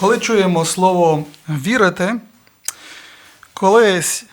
Коли чуємо слово вірити, колись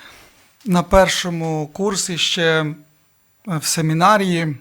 на першому курсі ще в семінарії,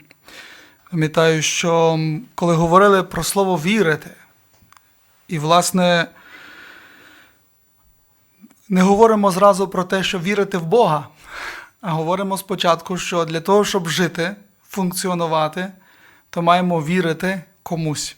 пам'ятаю, що коли говорили про слово вірити, і, власне, не говоримо зразу про те, що вірити в Бога, а говоримо спочатку, що для того, щоб жити, функціонувати, то маємо вірити комусь.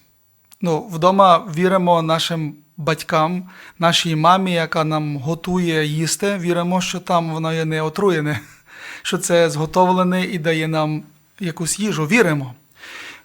Ну, вдома віримо нашим батькам, нашій мамі, яка нам готує їсти, віримо, що там воно є не отруєне, що це зготовлене і дає нам якусь їжу. Віримо.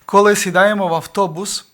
Коли сідаємо в автобус,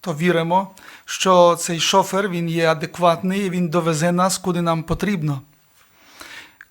то віримо, що цей шофер він є адекватний, він довезе нас куди нам потрібно.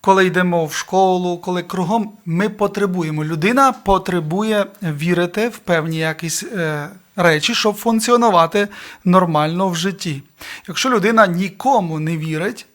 Коли йдемо в школу, коли кругом ми потребуємо. Людина потребує вірити в певні якісь е, речі, щоб функціонувати нормально в житті. Якщо людина нікому не вірить,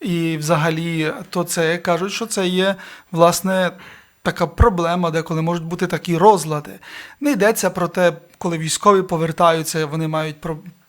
і взагалі, то це кажуть, що це є власне така проблема, деколи можуть бути такі розлади. Не йдеться про те, коли військові повертаються, вони мають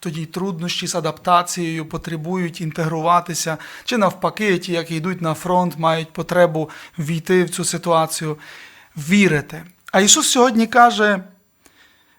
тоді труднощі з адаптацією, потребують інтегруватися, чи навпаки, ті, які йдуть на фронт, мають потребу війти в цю ситуацію, вірити. А Ісус сьогодні каже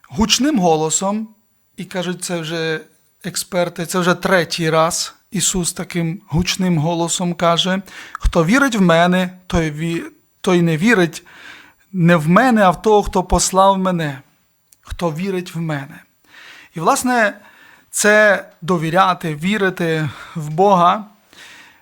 гучним голосом, і кажуть, це вже експерти, це вже третій раз. Ісус таким гучним голосом каже: хто вірить в мене, той, ві... той не вірить не в мене, а в того, хто послав мене, хто вірить в мене. І, власне, це довіряти, вірити в Бога.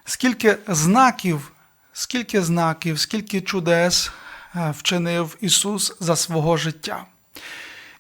Скільки знаків, скільки знаків, скільки чудес е, вчинив Ісус за свого життя.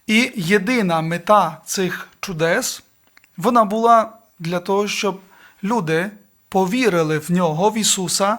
І єдина мета цих чудес вона була для того, щоб люди повірили в нього, в Ісуса,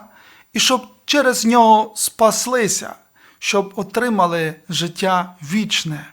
і щоб через нього спаслися, щоб отримали життя вічне.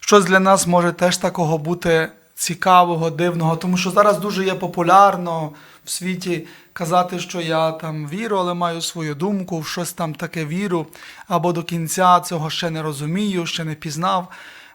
Щось для нас може теж такого бути цікавого, дивного, тому що зараз дуже є популярно в світі казати, що я там вірю, але маю свою думку, в щось там таке вірю, або до кінця цього ще не розумію, ще не пізнав.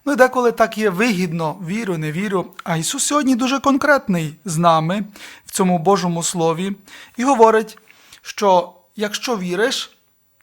Ну і деколи так є вигідно, вірю, не вірю. А Ісус сьогодні дуже конкретний з нами в цьому Божому Слові і говорить, що якщо віриш,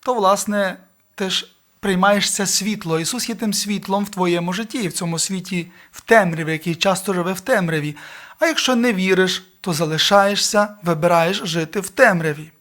то власне ти ж приймаєш це світло. Ісус є тим світлом в твоєму житті, і в цьому світі в темряві, який часто живе в темряві. А якщо не віриш, то залишаєшся, вибираєш жити в темряві.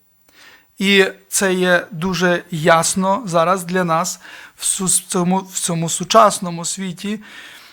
І це є дуже ясно зараз для нас в цьому, в цьому сучасному світі,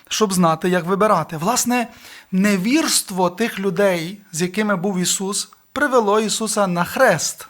щоб знати, як вибирати. Власне, невірство тих людей, з якими був Ісус, привело Ісуса на хрест,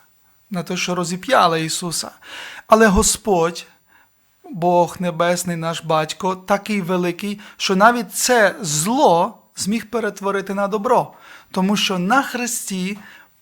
на те, що розіп'яли Ісуса. Але Господь, Бог Небесний, наш Батько, такий великий, що навіть це зло зміг перетворити на добро, тому що на хресті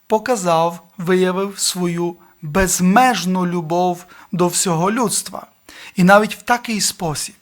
показав, виявив свою безмежну любов до всього людства. І навіть в такий спосіб.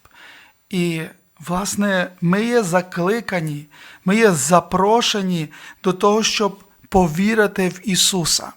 І, власне, ми є закликані, ми є запрошені до того, щоб повірити в Ісуса.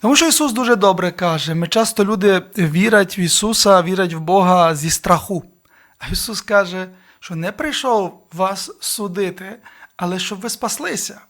Тому що Ісус дуже добре каже, ми часто люди вірять в Ісуса, вірять в Бога зі страху. А Ісус каже, що не прийшов вас судити, але щоб ви спаслися.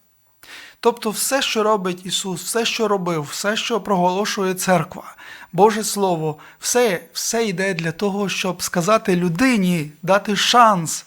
Тобто, все, що робить Ісус, все, що робив, все, що проголошує церква, Боже Слово, все, все йде для того, щоб сказати людині, дати шанс.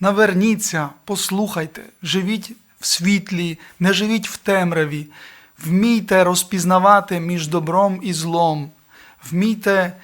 Наверніться, послухайте, живіть в світлі, не живіть в темряві, вмійте розпізнавати між добром і злом, вмійте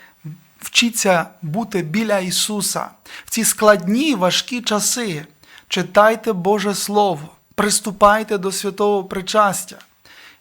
вчіться бути біля Ісуса. В ці складні, важкі часи читайте Боже Слово, приступайте до святого причастя,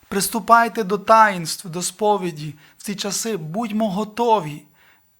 приступайте до таїнств, до сповіді. В ці часи будьмо готові.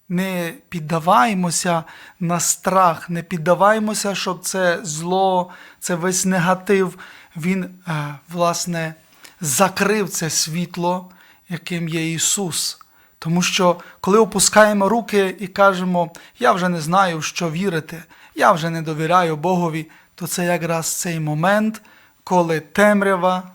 Не піддаваймося на страх, не піддаваймося, щоб це зло, це весь негатив, він, е, власне, закрив це світло, яким є Ісус. Тому що коли опускаємо руки і кажемо, я вже не знаю, в що вірити, я вже не довіряю Богові, то це якраз цей момент, коли темрява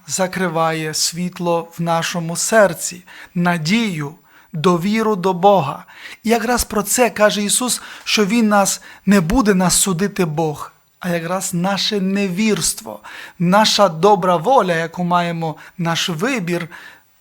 закриває світло в нашому серці, надію, довіру до Бога. І якраз про це каже Ісус, що Він нас не буде нас судити Бог, а якраз наше невірство, наша добра воля, яку маємо, наш вибір,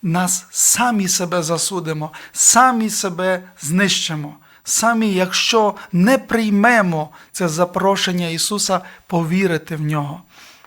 нас самі себе засудимо, самі себе знищимо. Самі, якщо не приймемо це запрошення Ісуса повірити в нього.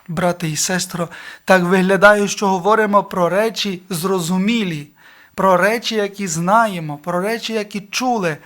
Брати і сестро, так виглядає, що говоримо про речі зрозумілі, про речі, які знаємо, про речі, які чули,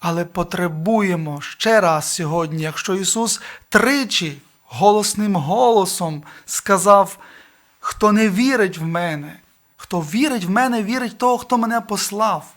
але потребуємо ще раз сьогодні, якщо Ісус тричі голосним голосом сказав, хто не вірить в мене, хто вірить в мене, вірить того, хто мене послав.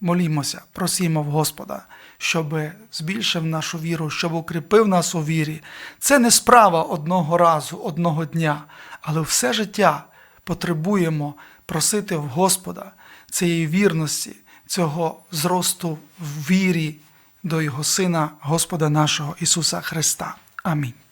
Молімося, просімо в Господа, щоб збільшив нашу віру, щоб укріпив нас у вірі. Це не справа одного разу, одного дня, але все життя потребуємо просити в Господа цієї вірності, цього зросту в вірі до Його Сина, Господа нашого Ісуса Христа. Амінь.